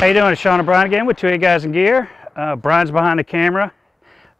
How you doing? It's Sean O'Brien again with Two A Guys in Gear. Uh, Brian's behind the camera.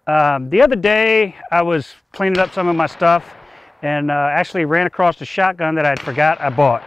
Um, the other day I was cleaning up some of my stuff and uh, actually ran across a shotgun that I forgot I bought.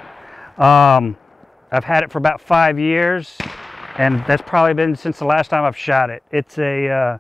Um, I've had it for about five years and that's probably been since the last time I've shot it. It's a, uh,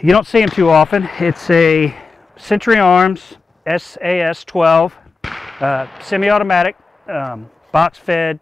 you don't see them too often. It's a Century Arms SAS-12 uh, semi-automatic um, box fed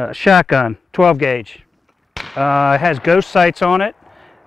uh, shotgun, 12 gauge. Uh, it has ghost sights on it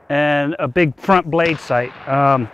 and a big front blade sight. Um,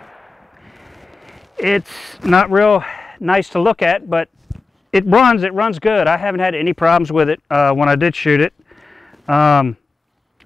it's not real nice to look at, but it runs, it runs good. I haven't had any problems with it uh, when I did shoot it. Um,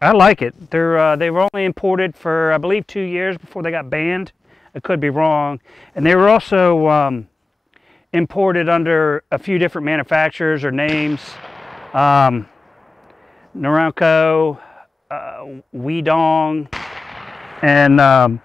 I like it. They're, uh, they were only imported for, I believe, two years before they got banned. I could be wrong. And they were also um, imported under a few different manufacturers or names um, Norinco, uh, Wedong, and um,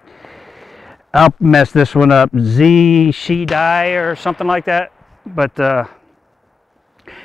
I'll mess this one up, Z Shidai or something like that. But uh,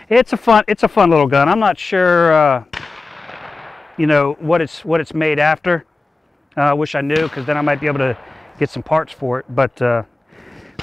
it's a fun, it's a fun little gun. I'm not sure, uh, you know, what it's what it's made after. Uh, I wish I knew, because then I might be able to get some parts for it. But uh,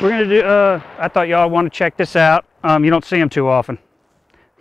we're gonna do. Uh, I thought y'all want to check this out. Um, you don't see them too often.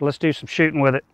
Let's do some shooting with it.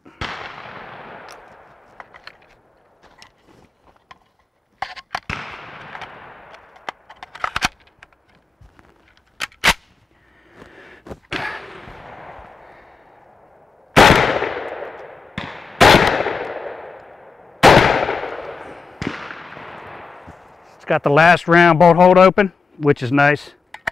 It's got the last round bolt hold open, which is nice.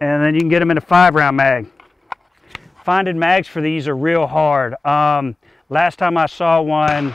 And then you can get them in a five round mag. Finding mags for these are real hard. Um, last time I saw one,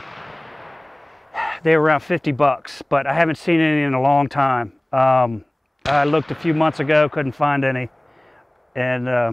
they were around 50 bucks, but I haven't seen any in a long time. Um, I looked a few months ago, couldn't find any. And uh,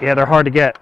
yeah, they're hard to get.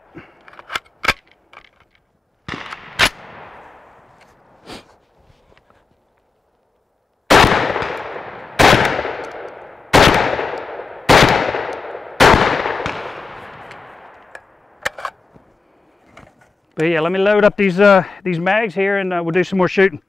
But yeah, let me load up these uh, these mags here and uh, we'll do some more shooting.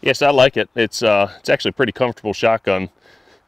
Yes, I like it. It's uh, it's actually a pretty comfortable shotgun.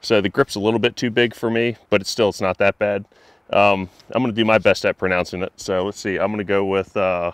So the grip's a little bit too big for me, but it's still it's not that bad. Um, I'm gonna do my best at pronouncing it. So let's see. I'm gonna go with uh,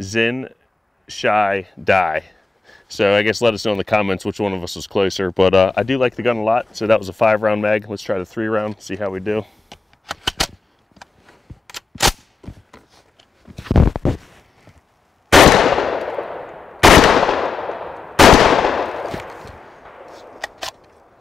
Zin shy, die. So I guess let us know in the comments which one of us was closer. But uh, I do like the gun a lot. So that was a five round mag. Let's try the three round, see how we do.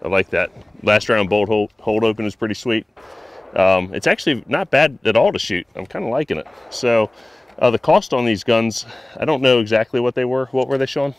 I like that. Last round bolt hold, hold open is pretty sweet. Um, it's actually not bad at all to shoot. I'm kind of liking it. So uh, the cost on these guns, I don't know exactly what they were. What were they showing?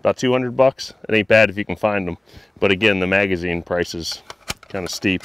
About 200 bucks. It ain't bad if you can find them. But again, the magazine price is kind of steep.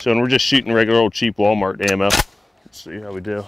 So and we're just shooting regular old cheap Walmart ammo. Let's see how we do.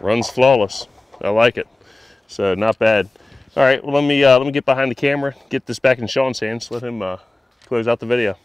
Runs flawless. I like it. So not bad. All right, well, let me, uh, let me get behind the camera, get this back in Sean's hands, let him uh, close out the video.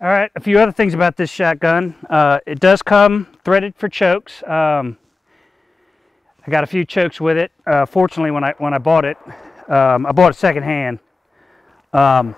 All right, a few other things about this shotgun. Uh, it does come threaded for chokes. Um, I got a few chokes with it. Uh, fortunately, when I, when I bought it, um, I bought it secondhand. Um,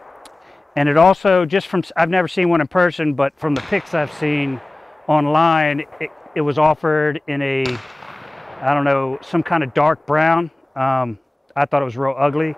and it also, just from, I've never seen one in person, but from the pics I've seen online, it, it was offered in a, I don't know, some kind of dark brown. Um, I thought it was real ugly,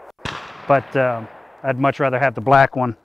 but um, I'd much rather have the black one.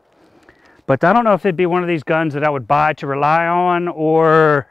But I don't know if it'd be one of these guns that I would buy to rely on or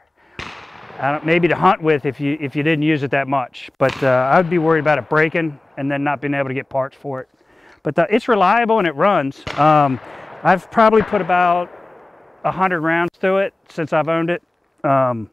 maybe to hunt with if you if you didn't use it that much. But uh, I would be worried about it breaking and then not being able to get parts for it. But uh, it's reliable and it runs. Um, I've probably put about a hundred rounds through it since I've owned it. Um,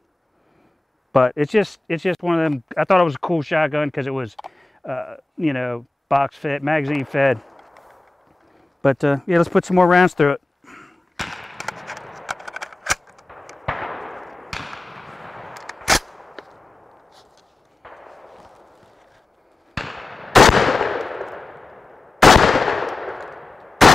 but it's just it's just one of them. I thought it was a cool shotgun because it was uh, you know, box fed, magazine fed. But uh, yeah, let's put some more rounds through it.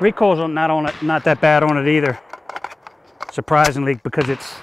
Recoil's not on it, not that bad on it either. Surprisingly, because it's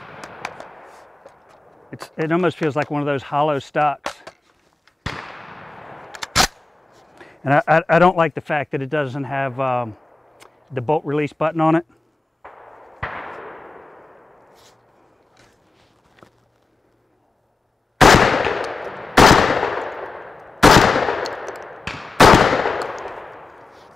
it's it almost feels like one of those hollow stocks. And I, I, I don't like the fact that it doesn't have um, the bolt release button on it.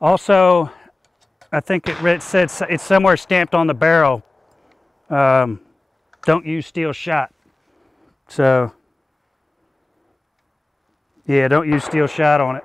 Also, I think it, it said it's somewhere stamped on the barrel. Um, don't use steel shot. So, yeah, don't use steel shot on it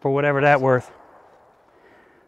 for whatever that worth.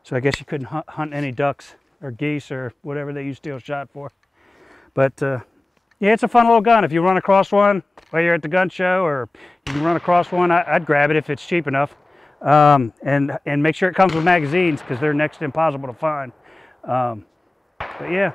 So I guess you couldn't hunt, hunt any ducks or geese or whatever they use steel shot for. But uh, yeah, it's a fun little gun. If you run across one while you're at the gun show or you can run across one, I, I'd grab it if it's cheap enough. Um, and, and make sure it comes with magazines because they're next to impossible to find. Um, but yeah.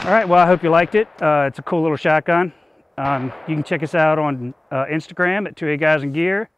All right, well, I hope you liked it. Uh, it's a cool little shotgun. Um, you can check us out on uh, Instagram at 2A Guys and Gear,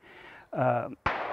uh,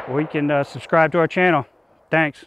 or you can uh, subscribe to our channel. Thanks.